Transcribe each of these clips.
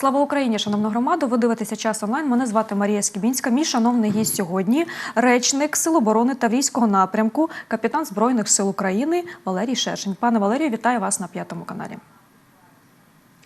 Слава Україні, шановна громада. Ви дивитеся час онлайн. Мене звати Марія Скібінська. Мій шановний гість сьогодні речник Сил оборони Таврійського напрямку, капітан Збройних сил України Валерій Шершень. Пане Валерію, вітаю вас на п'ятому каналі.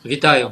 Вітаю.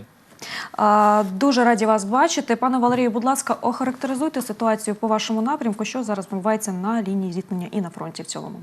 Дуже раді вас бачити. Пане Валерію, будь ласка, охарактеризуйте ситуацію по вашому напрямку, що зараз відбувається на лінії зіткнення і на фронті в цілому.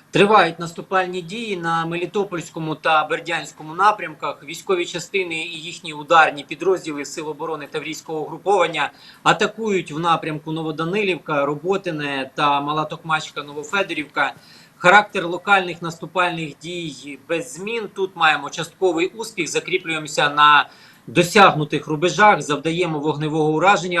Тривають наступальні дії на Мелітопольському та Бердянському напрямках. Військові частини і їхні ударні підрозділи Сил оборони Таврійського угруповання атакують в напрямку Новоданилівка, Роботине та Мала Токмачка, Новофедорівка. Характер локальних наступальних дій без змін. Тут маємо частковий успіх, закріплюємося на досягнутих рубежах, завдаємо вогневого ураження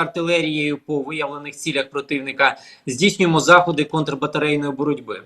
артилерією по виявлених цілях противника, здійснюємо заходи контрбатарейної боротьби.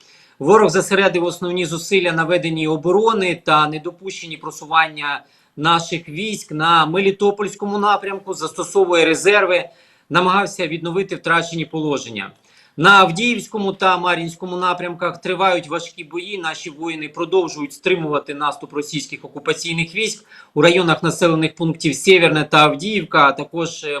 Ворог зосередив основні зусилля на веденні оборони та недопущенні просування наших військ на Мелітопольському напрямку, застосовує резерви, намагався відновити втрачені положення. На Авдіївському та Мар'їнському напрямках тривають важкі бої. Наші воїни продовжують стримувати наступ російських окупаційних військ у районах населених пунктів Сєверне та Авдіївка, а також е,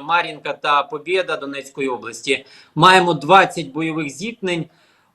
Мар'їнка та Побєда Донецької області. Маємо 20 бойових зіткнень.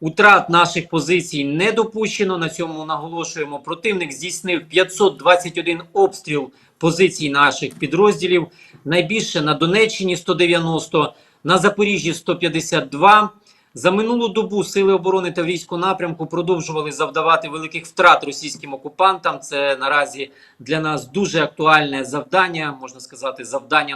Утрат наших позицій не допущено. На цьому наголошуємо. Противник здійснив 521 обстріл позицій наших підрозділів. Найбільше на Донеччині 190, на Запоріжжі 152. За минулу добу сили оборони Таврійського напрямку продовжували завдавати великих втрат російським окупантам. Це наразі для нас дуже актуальне завдання, можна сказати, завдання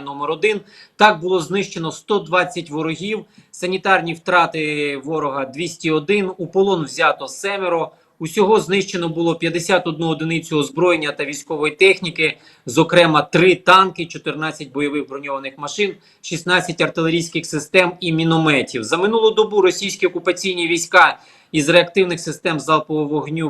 номер один. Так було знищено 120 ворогів, санітарні втрати ворога 201, у полон взято семеро. Усього знищено було 51 одиницю озброєння та військової техніки, зокрема 3 танки, 14 бойових броньованих машин, 16 артилерійських систем і мінометів. За минулу добу російські окупаційні війська із реактивних систем залпового вогню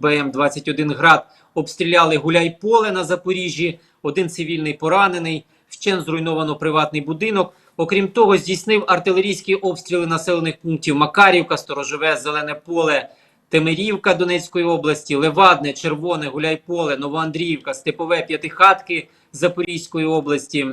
БМ-21 «Град» обстріляли Гуляйполе на Запоріжжі, один цивільний поранений, вчен зруйновано приватний будинок. Окрім того, здійснив артилерійські обстріли населених пунктів Макарівка, Сторожове, Зелене поле, Темирівка Донецької області, Левадне, Червоне, Гуляйполе, Новоандріївка, Степове, П'ятихатки Запорізької області.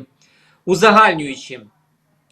Узагальнюючи,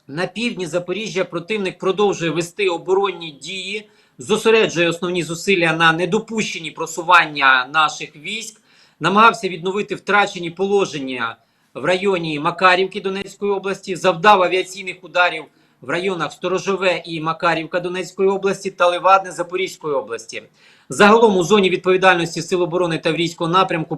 на півдні Запоріжжя противник продовжує вести оборонні дії, зосереджує основні зусилля на недопущенні просування наших військ, намагався відновити втрачені положення в районі Макарівки Донецької області, завдав авіаційних ударів в районах Сторожове і Макарівка Донецької області та Левадне Запорізької області. Загалом у зоні відповідальності Сил оборони Таврійського напрямку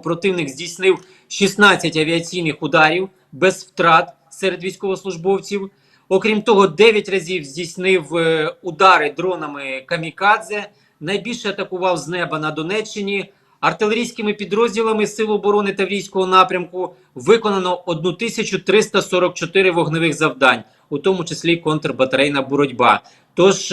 противник здійснив 16 авіаційних ударів без втрат серед військовослужбовців. Окрім того, 9 разів здійснив е, удари дронами камікадзе. Найбільше атакував з неба на Донеччині. Артилерійськими підрозділами Сил оборони Таврійського напрямку виконано 1344 вогневих завдань, у тому числі контрбатарейна боротьба. Тож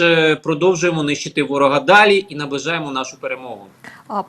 е, продовжуємо нищити ворога далі і наближаємо нашу перемогу.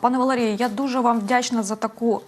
Пане Валерію, я дуже вам вдячна за таку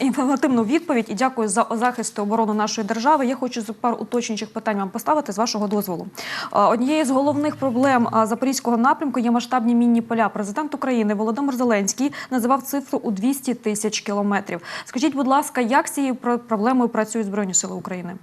інформативну відповідь і дякую за захист і оборону нашої держави. Я хочу пару уточнюючих питань вам поставити з вашого дозволу. Однією з головних проблем запорізького напрямку є масштабні мінні поля. Президент України Володимир Зеленський називав цифру у 200 тисяч кілометрів. Скажіть, будь ласка, як з цією про- проблемою працюють Збройні Сили України?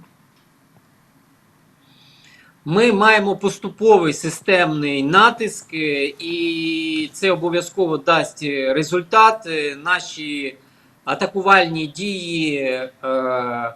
Ми маємо поступовий системний натиск, е, і це обов'язково дасть результат. Е, Наші атакувальні дії е,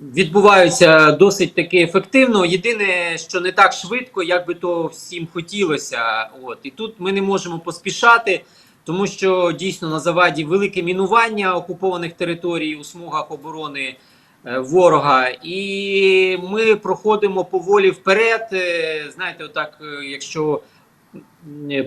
відбуваються досить таки ефективно. Єдине, що не так швидко, як би то всім хотілося. От і тут ми не можемо поспішати, тому що дійсно на заваді велике мінування окупованих територій у смугах оборони ворога, і ми проходимо поволі вперед. Е, Знаєте, отак, е, якщо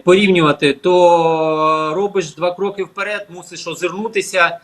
порівнювати, то робиш два кроки вперед, мусиш озирнутися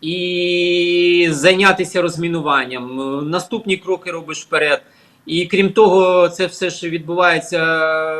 і зайнятися розмінуванням. Е, Наступні кроки робиш вперед. І крім того, це все ж відбувається.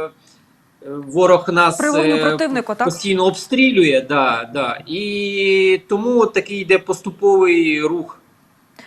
е, Ворог нас е, противнику, так? постійно обстрілює, да, да. і тому такий йде поступовий рух.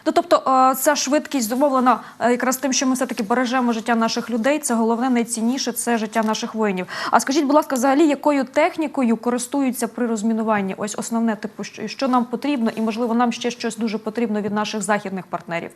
Ну, тобто е, ця швидкість зумовлена е, якраз тим, що ми все-таки бережемо життя наших людей. Це головне, найцінніше це життя наших воїнів. А скажіть, будь ласка, взагалі, якою технікою користуються при розмінуванні? Ось основне, типу, що, нам потрібно, і можливо нам ще щось дуже потрібно від наших західних партнерів.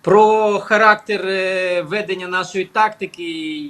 Про характер е, ведення нашої тактики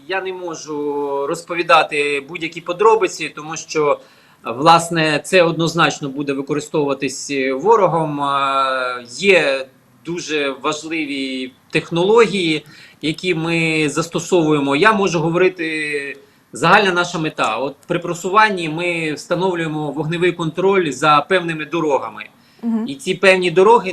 я не можу розповідати будь-які подробиці, тому що власне це однозначно буде використовуватись е, ворогом. Е, Є дуже важливі технології, які ми застосовуємо. Я можу говорити. Загальна наша мета. От при просуванні ми встановлюємо вогневий контроль за певними дорогами. Угу. І ці певні дороги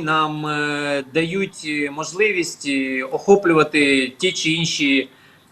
нам е, дають е, можливість охоплювати ті чи інші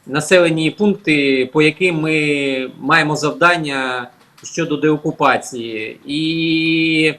населені пункти, по яким ми маємо завдання щодо деокупації. І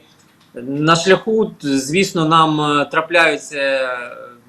на шляху, звісно, нам е, трапляються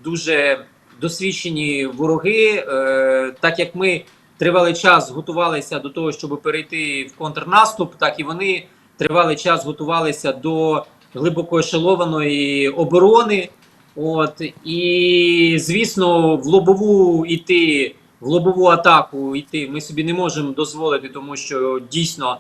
дуже досвідчені вороги, е, так як ми тривалий час готувалися до того, щоб перейти в контрнаступ, так і вони тривалий час готувалися до глибоко ешелованої оборони. От і звісно, в лобову йти, в лобову атаку йти ми собі не можемо дозволити, тому що дійсно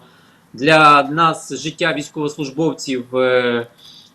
для нас життя військовослужбовців е,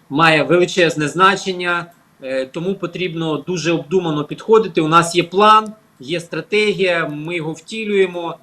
має величезне значення, е, тому потрібно дуже обдумано підходити. У нас є план, є стратегія, ми його втілюємо.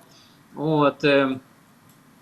От, е,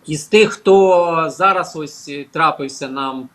із тих, хто зараз ось трапився нам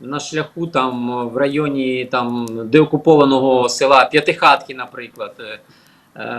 на шляху там в районі там деокупованого села П'ятихатки, наприклад,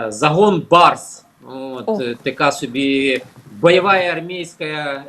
загон Барс. От, О. така собі бойова армійська,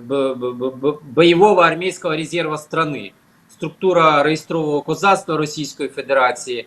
б- б- б- б- бойового армійського резерву страни. Структура реєстрового козацтва Російської Федерації.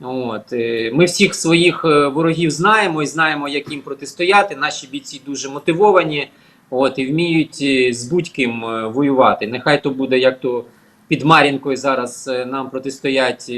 От, е, ми всіх своїх е, ворогів знаємо і знаємо, як їм протистояти. Наші бійці дуже мотивовані. От, і вміють е, з будь-ким воювати. Нехай то буде як то під Мар'їнкою зараз нам протистоять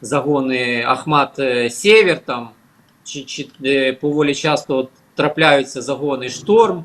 загони Ахмат Сєвєр там, чи, чи поволі часто трапляються загони Шторм,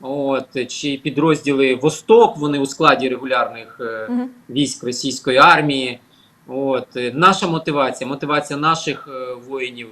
от, чи підрозділи Восток, вони у складі регулярних Угу. військ російської армії. От, е, наша мотивація, мотивація наших е, воїнів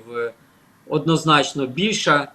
однозначно більша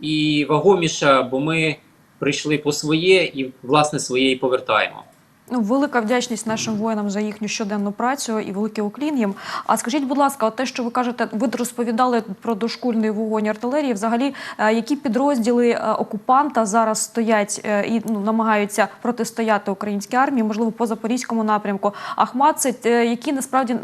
і вагоміша, бо ми прийшли по своє і власне своє і повертаємо. Ну, велика вдячність нашим воїнам за їхню щоденну працю і великий уклін їм. А скажіть, будь ласка, от те, що ви кажете, ви розповідали про дошкульний вогонь артилерії. Взагалі, е, які підрозділи е, окупанта зараз стоять е, і ну, намагаються протистояти українській армії, можливо, по запорізькому напрямку. Ахмат, це які насправді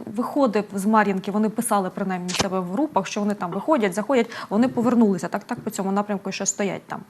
виходив з Мар'їнки. Вони писали принаймні себе в групах, що вони там виходять, заходять. Вони повернулися. Так, так по цьому напрямку і ще стоять там.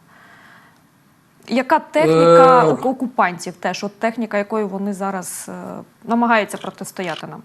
Яка техніка Е, окупантів теж, от техніка, якою вони зараз е, намагаються протистояти нам?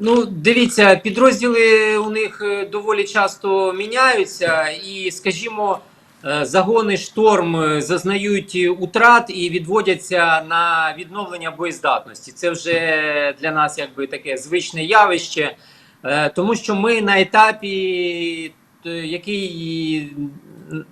Ну, дивіться, підрозділи у них е, доволі часто міняються, і, скажімо, е, загони шторм зазнають утрат і відводяться на відновлення боєздатності. Це вже для нас якби таке звичне явище, е, тому що ми на етапі, який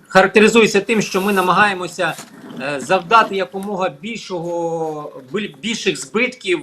характеризується тим, що ми намагаємося е, завдати якомога більшого більших збитків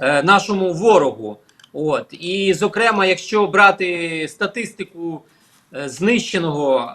е, нашому ворогу. От і зокрема, якщо брати статистику е, знищеного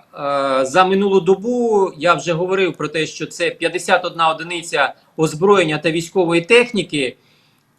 за минулу добу, я вже говорив про те, що це 51 одиниця озброєння та військової техніки.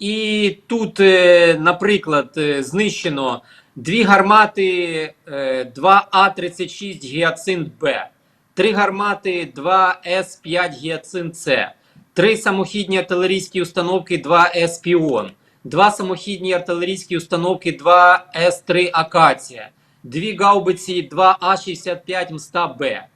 І тут, е, наприклад, е, знищено дві гармати е, 2 А-36 Гіацинт Б, три гармати 2 С-5 Гіацинт С, три самохідні артилерійські установки 2 С-Піон, два самохідні артилерійські установки 2 С-3 Акація, дві гаубиці 2 А-65 Мста Б,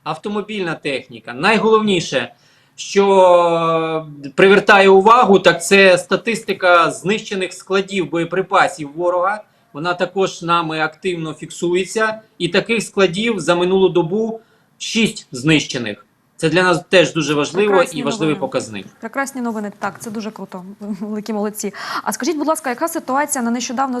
автомобільна техніка. Найголовніше, що привертає увагу, так це статистика знищених складів боєприпасів ворога. Вона також нами активно фіксується. І таких складів за минулу добу 6 знищених. Це для нас теж дуже важливо Прекрасні і важливий новини. показник. Прекрасні новини. Так, це дуже круто. Великі молодці. А скажіть, будь ласка, яка ситуація на нещодавно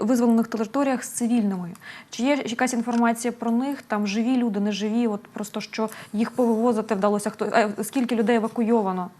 визволених територіях з цивільними? Чи є якась інформація про них? Там живі люди, не живі? От просто що їх повивозити вдалося? Хто е, скільки людей евакуйовано?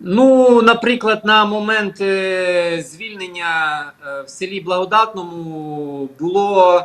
Ну, наприклад, на момент е, звільнення е, в селі Благодатному було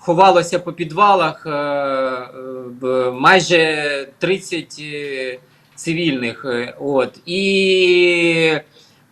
ховалося по підвалах е, майже 30 е, цивільних. е, От. І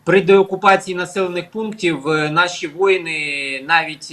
при деокупації населених пунктів наші воїни навіть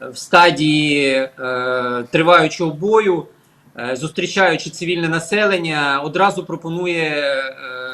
в стадії триваючого бою, зустрічаючи цивільне населення, одразу пропонує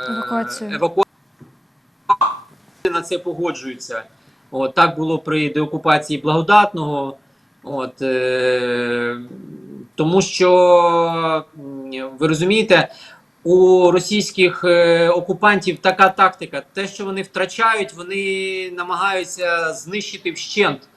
Евакуацію. евакуацію. На це погоджуються. От, так було при деокупації благодатного. От, е, тому що ви розумієте, у російських е, окупантів така тактика. Те, що вони втрачають, вони намагаються знищити вщент.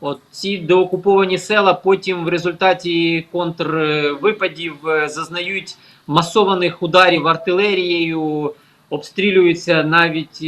От ці деокуповані села потім в результаті контрвипадів е, зазнають масованих ударів артилерією, обстрілюються навіть е,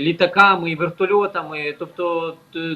літаками і вертольотами. Тобто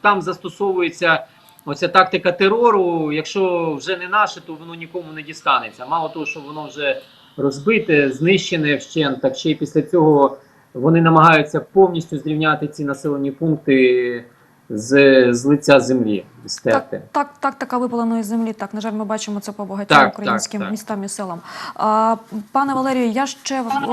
там застосовується оця тактика терору. Якщо вже не наше, то воно нікому не дістанеться. Мало того, що воно вже розбите, знищене вщент, так ще й після цього вони намагаються повністю зрівняти ці населені пункти з, з лиця землі, стерти. Так, так, так, така випаленої землі. Так, на жаль, ми бачимо це по багатьом Так, українським так, так. містам і селам. А, пане Валерію, я ще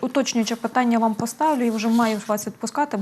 уточнююче питання вам поставлю і вже маю вас відпускати,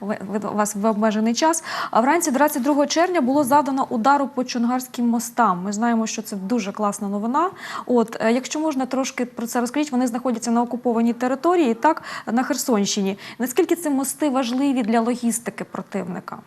бо ви, вас в обмежений час. А вранці 22 червня було завдано удару по Чонгарським мостам. Ми знаємо, що це дуже класна новина. От, е, якщо можна трошки про це розкажіть, вони знаходяться на окупованій території, так, на Херсонщині. Наскільки ці мости важливі для логістики противника?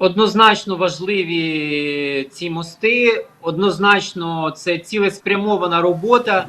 Однозначно важливі ці мости. Однозначно, це цілеспрямована робота,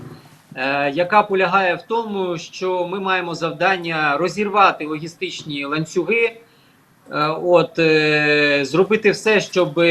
е, яка полягає в тому, що ми маємо завдання розірвати логістичні ланцюги, е, от, е, зробити все, щоб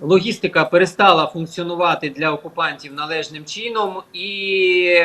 логістика перестала функціонувати для окупантів належним чином. І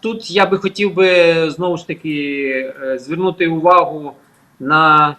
тут я би хотів би знову ж таки звернути увагу на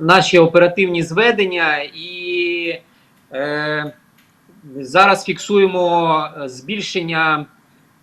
наші оперативні зведення і е, зараз фіксуємо е, збільшення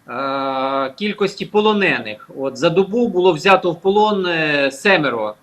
е, кількості полонених. От за добу було взято в полон е, семеро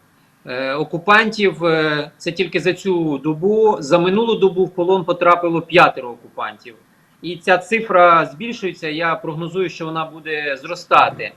е, окупантів. Е, Це тільки за цю добу. За минулу добу в полон потрапило п'ятеро окупантів. І ця цифра збільшується. Я прогнозую, що вона буде зростати.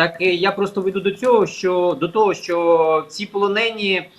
Так е, я просто веду до цього, що до того, що ці полонені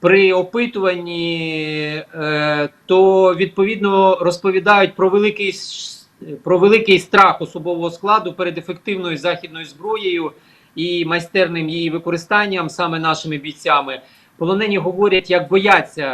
при опитуванні, е, то відповідно розповідають про великий про великий страх особового складу перед ефективною західною зброєю і майстерним її використанням саме нашими бійцями. Полонені говорять, як бояться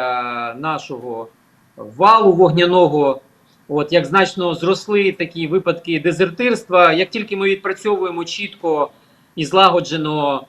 нашого валу вогняного. От як значно зросли такі випадки дезертирства. Як тільки ми відпрацьовуємо чітко і злагоджено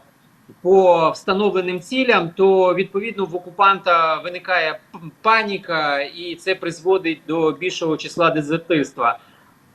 по встановленим цілям, то відповідно в окупанта виникає паніка, і це призводить до більшого числа дезертирства.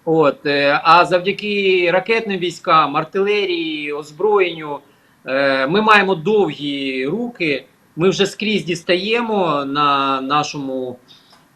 От, е, а завдяки ракетним військам, артилерії, озброєнню, е, ми маємо довгі руки. Ми вже скрізь дістаємо на нашому,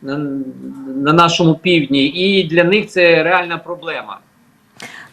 на, на нашому півдні, і для них це реальна проблема.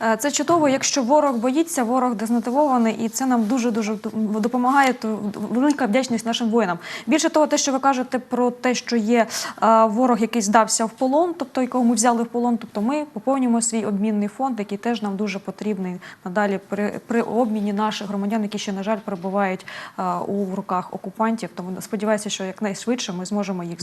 Е, Це чудово, якщо ворог боїться, ворог дезнативований, і це нам дуже дуже допомагає. То велика вдячність нашим воїнам. Більше того, те, що ви кажете про те, що є е, ворог, який здався в полон, тобто якого ми взяли в полон. Тобто ми поповнюємо свій обмінний фонд, який теж нам дуже потрібний надалі при, при обміні наших громадян, які ще на жаль перебувають е, у руках окупантів. Тому сподіваюся, що якнайшвидше ми зможемо їх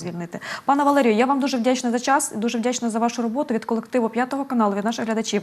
звільнити. Пане Валерію, я вам дуже вдячна за час, дуже вдячна за вашу роботу від колективу п'ятого каналу, від наших глядачів.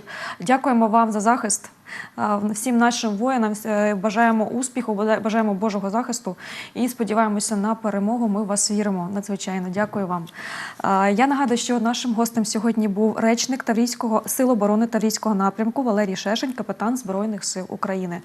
Дякуємо вам за захист. Всім нашим воїнам е, бажаємо успіху, бажаємо Божого захисту і сподіваємося на перемогу. Ми вас віримо. Надзвичайно дякую вам. Я нагадую, що нашим гостем сьогодні був речник Таврійського сил оборони Таврійського напрямку Валерій Шешень, капітан Збройних сил України.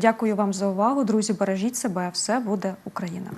Дякую вам за увагу, друзі. Бережіть себе. Все буде Україна.